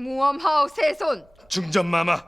무엄하오 세손. 중전마마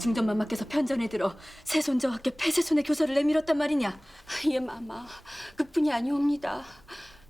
중전마마께서 편전에 들어 세손자와 함께 폐세손의 교서를 내밀었단 말이냐? 예, 마마. 그뿐이 아니옵니다.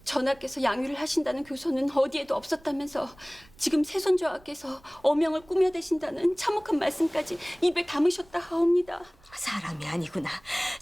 전하께서 양유를 하신다는 교서는 어디에도 없었다면서 지금 세손조하께서 어명을 꾸며대신다는 참혹한 말씀까지 입에 담으셨다 하옵니다. 사람이 아니구나.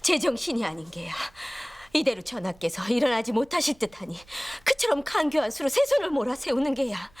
제정신이 아닌 게야. 이대로 전하께서 일어나지 못하실 듯하니 그처럼 간교한 수로 세 손을 몰아세우는 게야.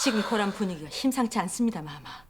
지금 고란 분위기가 심상치 않습니다, 마마.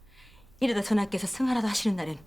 이러다 전하께서 승하라도 하시는 날엔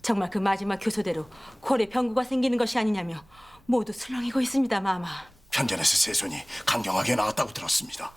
정말 그 마지막 교서대로 고래 병구가 생기는 것이 아니냐며 모두 술렁이고 있습니다, 마마. 편전에서 세손이 강경하게 나왔다고 들었습니다.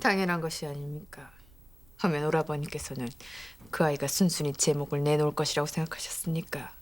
당연한 것이 아닙니까? 하면 오라버니께서는 그 아이가 순순히 제목을 내놓을 것이라고 생각하셨습니까?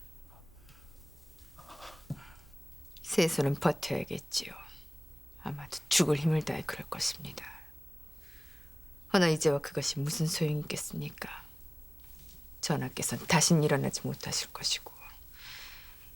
세수는 버텨야겠지요. 아마도 죽을 힘을 다해 그럴 것입니다. 허나 이제와 그것이 무슨 소용이 있겠습니까? 전하께서는 다신 일어나지 못하실 것이고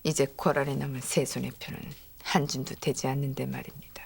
이제 궐안에 남은 세 손의 편은 한 줌도 되지 않는데 말입니다.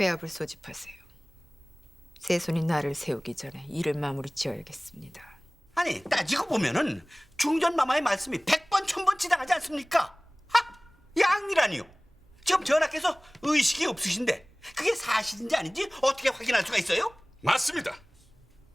회합을 소집하세요. 세 손이 나를 세우기 전에 일을 마무리 지어야겠습니다. 아니 따지고 보면은 중전 마마의 말씀이 백번 천번 지당하지 않습니까? 하! 양이라니요. 지금 전하께서 의식이 없으신데 그게 사실인지 아닌지 어떻게 확인할 수가 있어요? 맞습니다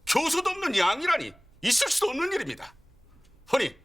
교수도 없는 양이라니 있을 수도 없는 일입니다 허니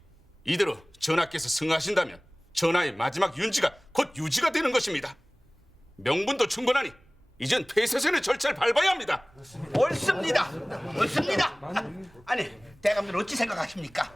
이대로 전하께서 승하신다면 전하의 마지막 윤지가 곧 유지가 되는 것입니다 명분도 충분하니 이젠 폐쇄선의 절차를 밟아야 합니다 옳습니다. 옳습니다. 아 니 대감들 어찌 생각하십니까?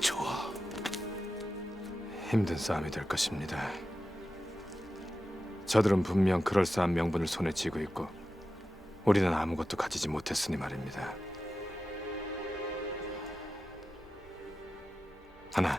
좋아. 힘든 싸움이 될 것입니다. 저들은 분명 그럴싸한 명분을 손에 쥐고 있고 우리는 아무것도 가지지 못했으니 말입니다. 하나,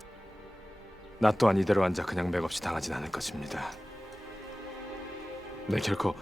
나 또한 이대로 앉아 그냥 맥없이 당하진 않을 것입니다. 내 결코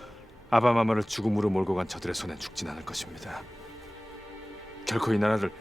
아바마마를 죽음으로 몰고 간 저들의 손에 죽진 않을 것입니다. 결코 이 나라를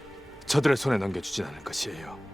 저들의 손에 넘겨주진 않을 것이에요.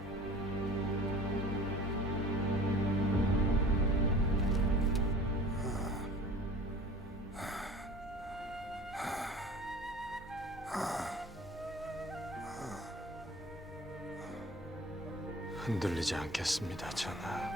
흔들리지 않겠습니다, 전하.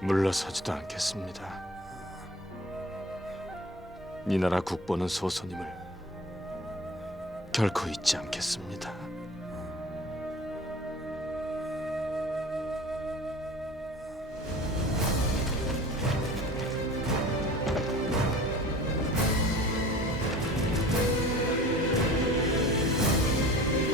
물러서지도 않겠습니다. 이 나라 국보는 소선임을 결코 잊지 않겠습니다.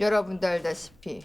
여러분도 알다시피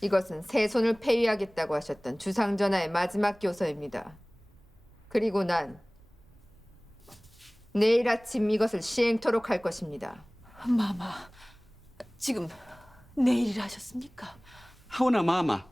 이것은 세 손을 폐위하겠다고 하셨던 주상전하의 마지막 교서입니다. 그리고 난 내일 아침 이것을 시행토록 할 것입니다. 마마, 지금 내일이라 하셨습니까? 하오나 마마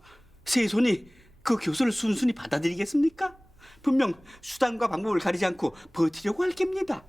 세손이 그 교수를 순순히 받아들이겠습니까? 분명 수단과 방법을 가리지 않고 버티려고 할 겁니다.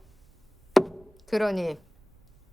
그러니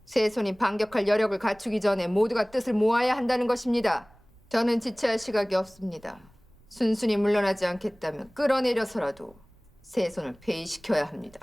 세 손이 반격할 여력을 갖추기 전에 모두가 뜻을 모아야 한다는 것입니다. 저는 지체할 시각이 없습니다. 순순히 물러나지 않겠다면 끌어내려서라도 세 손을 폐위시켜야 합니다.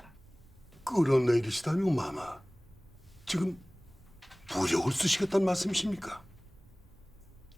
끌어내리시다뇨 마마. 지금 무력을 쓰시겠다는 말씀이십니까?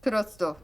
들었소.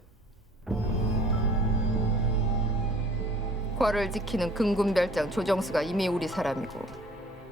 궐을 지키는 금군별장 조정수가 이미 우리 사람이고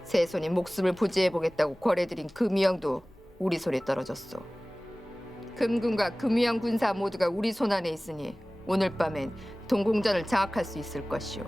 세 손이 목숨을 부지해 보겠다고 궐에들인 금위영도 우리 손에 떨어졌소. 금군과 금위영 군사 모두가 우리 손 안에 있으니 오늘 밤엔 동공전을 장악할 수 있을 것이오.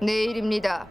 내일입니다.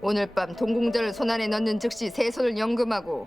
오늘 밤 동공전을 손 안에 넣는 즉시 세 손을 연금하고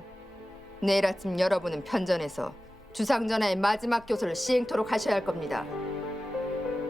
내일 아침 여러분은 편전에서 주상전하의 마지막 교서를 시행토록 하셔야 할 겁니다.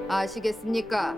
아시겠습니까?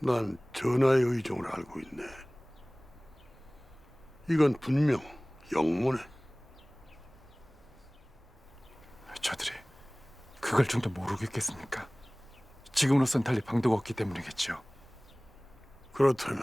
난 전하의 의중을 알고 있네. 이건 분명 영문에 저들이 그걸 좀 더 모르겠겠습니까? 지금으로선 달리 방도가 없기 때문이겠죠. 그렇다면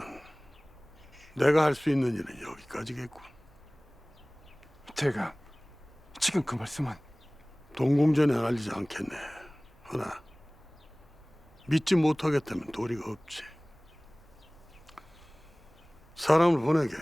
내가 할 수 있는 일은 여기까지겠군. 제가 지금 그 말씀은 동궁전에 알리지 않겠네. 허나 믿지 못하겠다면 도리가 없지. 사람을 보내게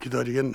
기다리겠네.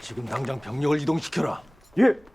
지금 당장 병력을 이동시켜라. 예.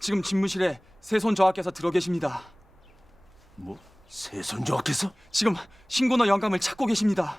지금 집무실에 세손 저하께서 들어 계십니다. 뭐 세손 저하께서? 지금 신고너 영감을 찾고 계십니다.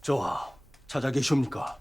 저하 찾아 계시옵니까?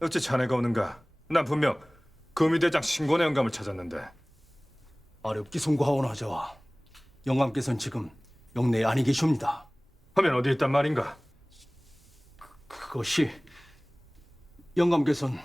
어찌 자네가 오는가? 난 분명 금위대장 신권의 영감을 찾았는데 어렵기 송구하오나 저하 영감께서는 지금 영내에 아니 계시옵니다. 하면 어디 있단 말인가? 그것이 영감께서는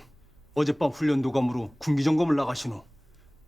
어젯밤 훈련 도감으로 군기 점검을 나가신 후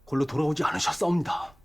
골로 돌아오지 않으셨사옵니다.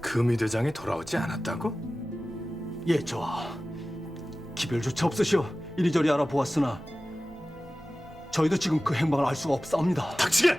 금위대장이 돌아오지 않았다고? 예, 저하 기별조차 없으시어 이리저리 알아보았으나 저희도 지금 그 행방을 알 수가 없사옵니다. 닥치게!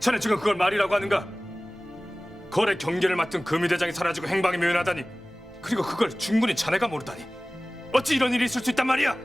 자네 지금 그걸 말이라고 하는가? 거래 경계를 맡은 금위대장이 사라지고 행방이 묘연하다니 그리고 그걸 충분히 자네가 모르다니 어찌 이런 일이 있을 수 있단 말이야?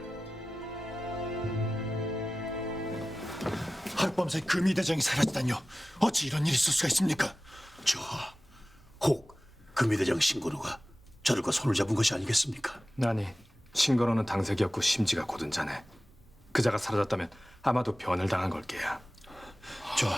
하룻밤 사이 금이 대장이 사라지다니요. 어찌 이런 일이 있을 수가 있습니까? 저하, 혹 금희대장 신건우가 저들과 손을 잡은 것이 아니겠습니까? 아니 신건호는 당색이었고 심지가 곧은 자네 그자가 사라졌다면 아마도 변을 당한 걸 게야 저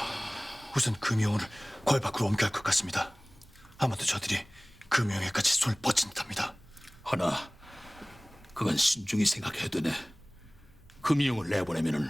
우선 금이용을 궐 밖으로 할것 같습니다. 아마도 저들이 금이용에까지 손을 뻗친 듯합니다. 허나 그건 신중히 생각해야 되네. 금이용을 내보내면은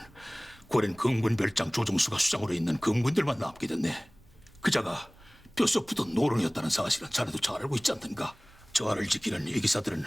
고랜 금군 별장 조정수가 수장으로 있는 금군들만 남게 됐네. 그자가 뼛속부터 노론이었다는 사실은 자네도 잘 알고 있지 않던가. 저하를 지키는 이 기사들은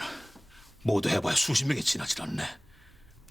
모두 해봐야 수십 명에 지나질 않네.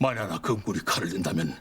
만에 하나 금군이 칼을 든다면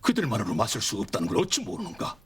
그들만으로 맞설 수 없다는 걸 어찌 모르는가?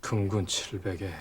금군 700에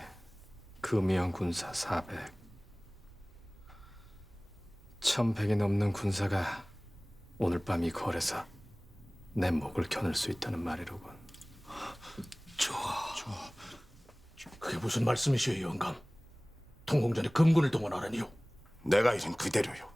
금이영 군사 400 1100이 넘는 군사가 오늘 밤 이 거래서 내 목을 겨눌 수 있다는 말이로군 그게 무슨 말씀이시오, 영감? 통공전에 금군을 동원하라니요? 내가 이젠 그대로요.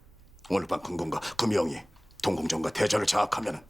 오늘 밤 금군과 금영이 동공전과 대전을 장악하면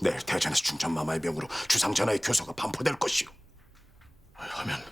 내일 대전에서 중전마마의 명으로 주상전하의 교서가 반포될 것이오. 하면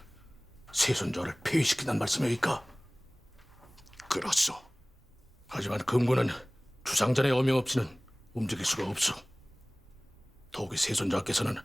세손자를 폐위시킨다는 말씀이니까? 그렇소. 하지만 금군은 주상전의 어명 없이는 움직일 수가 없어. 더욱이 세손자께서는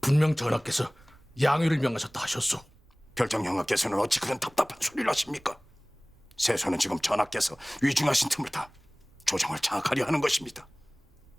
분명 전하께서 양위를 명하셨다 하셨소. 별장 영하께서는 어찌 그런 답답한 소리를 하십니까? 세손은 지금 전하께서 위중하신 틈을 타 조정을 장악하려 하는 것입니다.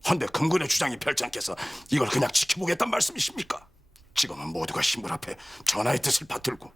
헌데 금군의 주장이 별장께서 이걸 그냥 지켜보겠단 말씀이십니까? 지금은 모두가 힘을 합해 전하의 뜻을 받들고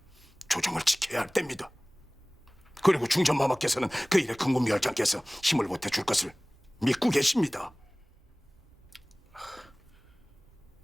조정을 지켜야 할 때입니다. 그리고 중전마마께서는 그 일에 금군 별장께서 힘을 보태 줄 것을 믿고 계십니다.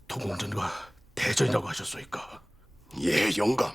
동공전과 대전이라고 하셨소이까? 예, 영감.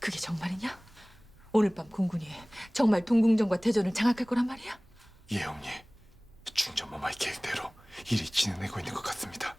그게 정말이냐? 오늘 밤 공군이 정말 동궁전과 대전을 장악할 거란 말이야? 예 형님 중전마마의 계획대로 일이 진행되고 있는 것 같습니다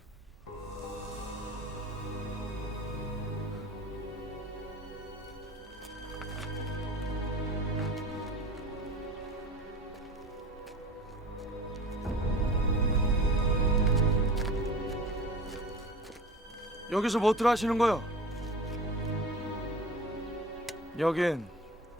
여기서 뭐들 하시는 거요? 여긴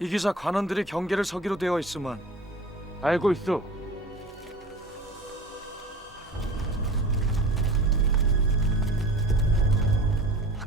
이 기사 관원들이 경계를 서기로 되어 있으만 알고 있어.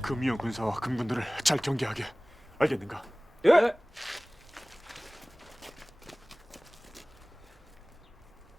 금이영 군사와 금군들을 잘 경계하게 알겠는가? 예.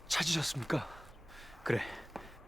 찾으셨습니까? 그래.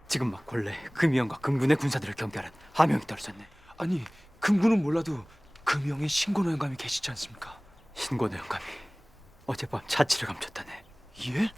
지금 막 원래 금이형과 금군의 군사들을 경계하는 하명이 떨어졌네. 아니 금군은 몰라도 금형의 신권호 영감이 계시지 않습니까? 신권의 영감이 어젯밤 자취를 감췄다네. 예?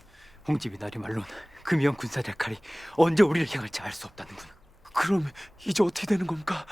홍집이 날이 말론 금이형 군사들의 칼이 언제 우리를 향할지 알 수 없다는군. 그럼 이제 어떻게 되는 겁니까?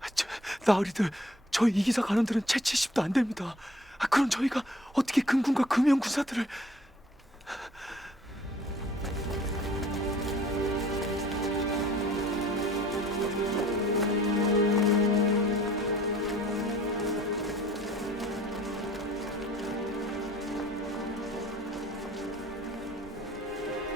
아, 저, 나으리들 저희 이기사 관원들은 채 70도 안 됩니다. 아, 그럼 저희가 어떻게 금군과 금형 군사들을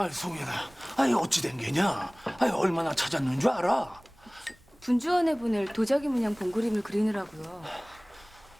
아이 송현아, 아이 어찌 된 게냐? 아이 얼마나 찾았는 줄 알아? 분주원에 보낼 도자기 문양 봉그림을 그리느라고요.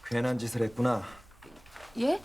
괜한 짓을 했구나. 예?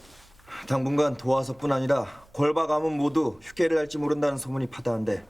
당분간 도와서뿐 아니라 골바 가문 모두 휴게를 할지 모른다는 소문이 파다한데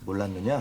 몰랐느냐?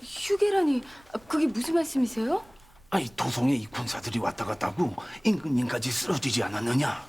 휴게라니 아, 그게 무슨 말씀이세요? 아이 도성에 이 군사들이 왔다 갔다고 임금님까지 쓰러지지 않았느냐?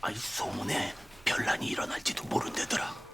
아이 소문에 변란이 일어날지도 모른대더라.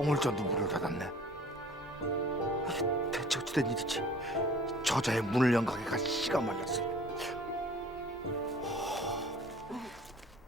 오물전도 문을 닫았네. 대체 어찌된 일이지? 저자의 문을 연 가게가 씨가 말렸어.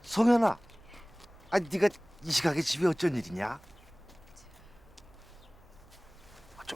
성현아, 아 네가 이 시각에 집에 어쩐 일이냐? 아, 저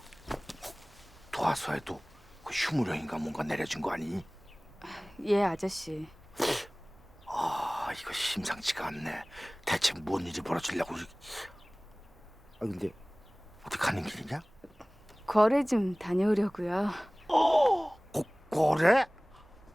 도화서에도 그 휴무령인가 뭔가 내려준 거 아니니? 예 아저씨. 아 이거 심상치가 않네. 대체 뭔 일이 벌어지려고? 아 근데 어디 가는 길이냐? 거래 좀 다녀오려고요. 고, 거래?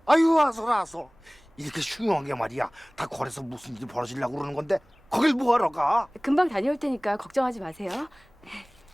아유 와서 와서 이렇게 흉흉한 게 말이야 다 거래서 무슨 일이 벌어지려고 그러는 건데 거길 뭐하러 가? 금방 다녀올 테니까 걱정하지 마세요.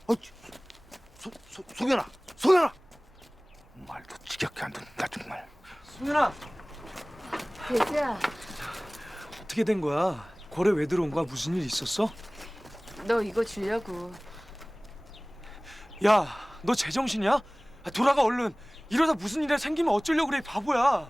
어, 소, 소, 송현아 송현아 말도 지겹게 안 듣는다 정말 송현아 대수야, 어떻게 된 거야? 거래 왜 들어온 거야? 무슨 일 있었어? 너 이거 주려고. 야, 너 제정신이야? 아, 돌아가 얼른. 이러다 무슨 일이 생기면 어쩌려고 그래, 이 바보야.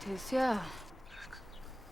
대수야,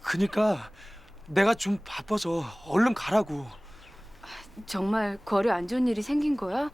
그니까 내가 좀 바빠서 얼른 가라고. 정말 거래 안 좋은 일이 생긴 거야?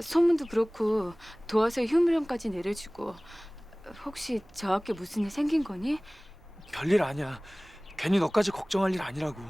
소문도 그렇고 도와서 휴무령까지 내려주고 혹시 저 학교 무슨 일 생긴 거니? 별일 아니야. 괜히 너까지 걱정할 일 아니라고.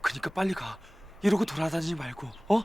그니까 빨리 가. 이러고 돌아다니지 말고, 어?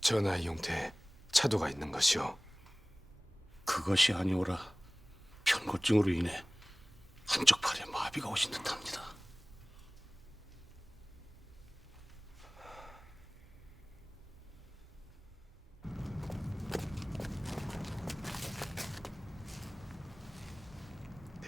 전하의 용태에 차도가 있는 것이오. 그것이 아니오라. 편고증으로 인해 한쪽 팔에 마비가 오신 듯합니다.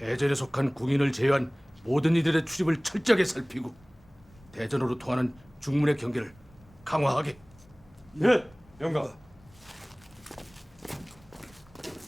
대전에 속한 궁인을 제외한 모든 이들의 출입을 철저하게 살피고 대전으로 통하는 중문의 경계를 강화하게. 예, 영감.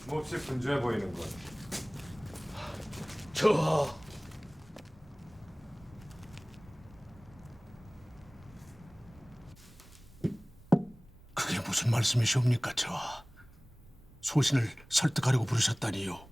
몹시 분주해 보이는 것. 저하. 그게 무슨 말씀이시옵니까, 저하? 소신을 설득하려고 부르셨다니요.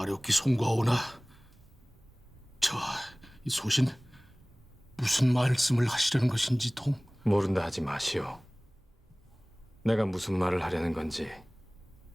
아렵기 송구하오나 이 소신 무슨 말씀을 하시려는 것인지 통 모른다 하지 마시오. 내가 무슨 말을 하려는 건지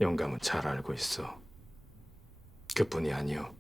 영감은 잘 알고 있어. 그뿐이 아니오.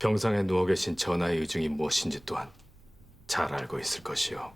병상에 누워 계신 전하의 의중이 무엇인지 또한 잘 알고 있을 것이오.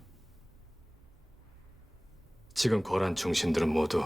지금 거란 중신들은 모두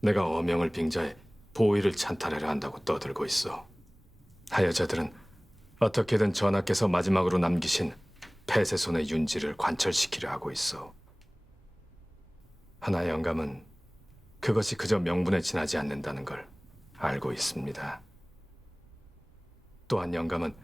내가 어명을 빙자해 보위를 찬탈하려 한다고 떠들고 있어. 하여자들은 어떻게든 전하께서 마지막으로 남기신 폐쇄손의 윤지를 관철시키려 하고 있어. 하나 영감은 그것이 그저 명분에 지나지 않는다는 걸 알고 있습니다. 또한 영감은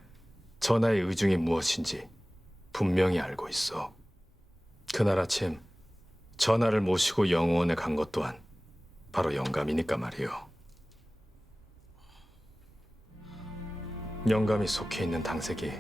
전하의 의중이 무엇인지 분명히 알고 있어. 그날 아침 전하를 모시고 영호원에 간 것 또한 바로 영감이니까 말이요. 영감이 속해 있는 당색이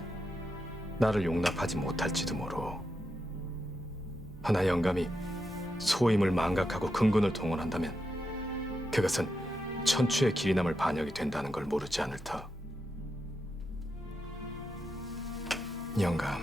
나를 용납하지 못할지도 모로. 하나 영감이 소임을 망각하고 근군을 동원한다면 그것은 천추의 길이 남을 반역이 된다는 걸 모르지 않을 터. 영감,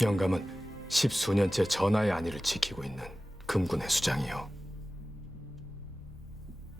영감은 십수년째 전하의 안위를 지키고 있는 금군의 수장이요.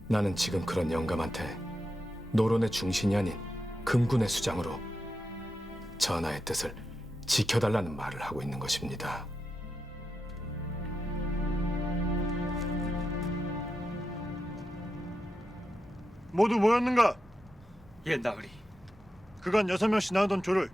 나는 지금 그런 영감한테 노론의 중신이 아닌 금군의 수장으로 전하의 뜻을 지켜달라는 말을 하고 있는 것입니다. 모두 모였는가? 예, 나으리. 그간 여섯 명씩 나누던 조를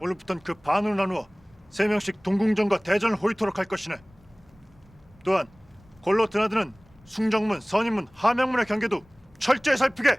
오늘부턴 그 반으로 나누어 세 명씩 동궁전과 대전을 호위토록 할 것이네. 또한 골로 드나드는 숭정문, 선인문, 하명문의 경계도 철저히 살피게.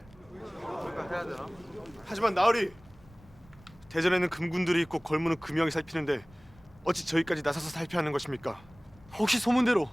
하지만 나으리 대전에는 금군들이 있고 골문은 금영이 살피는데 어찌 저희까지 나서서 살펴야 하는 것입니까? 혹시 소문대로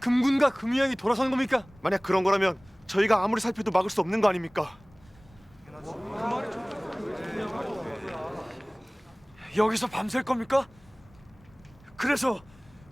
금군과 금유양이 돌아선 겁니까? 만약 그런 거라면 저희가 아무리 살펴도 막을 수 없는 거 아닙니까? 여기서 밤샐 겁니까? 그래서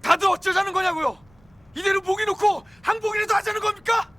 다들 어쩌자는 거냐고요? 이대로 목이 놓고 항복이라도 하자는 겁니까?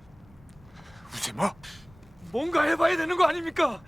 우세마 뭔가 해봐야 되는 거 아닙니까?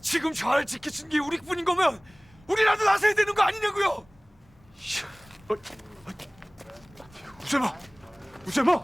지금 좌를 지키신 게 우리뿐인 거면 우리라도 나서야 되는 거 아니냐고요? 우세마 우세마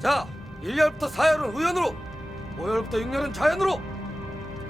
자, 1열부터 4열은 우연으로, 5열부터 6열은 자연으로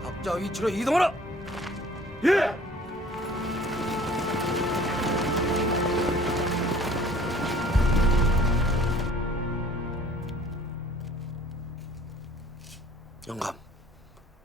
각자 위치로 이동하라. 예.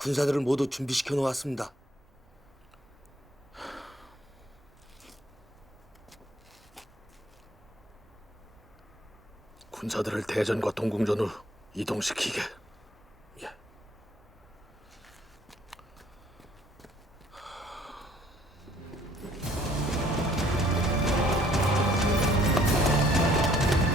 군사들을 모두 준비시켜 놓았습니다. 군사들을 대전과 동궁전으로 이동시키게.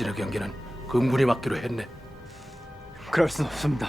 대전의 경기는 금군이 맡기로 했네. 그럴 순 없습니다.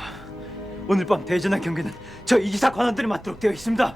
오늘 밤 대전의 경기는 저 이기사 관원들이 맡도록 되어 있습니다.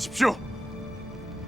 돌아가십시오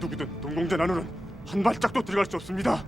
누구든 동공전 안으로는 한 발짝도 들어갈 수 없습니다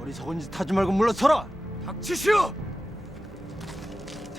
어리석은 짓 하지 말고 물러서라. 닥치시오.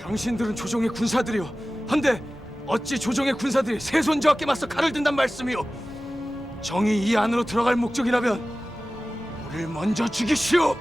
당신들은 조정의 군사들이오. 한데 어찌 조정의 군사들이 세손자와 께 맞서 칼을 든단 말씀이오. 정이 이 안으로 들어갈 목적이라면 우리를 먼저 죽이시오.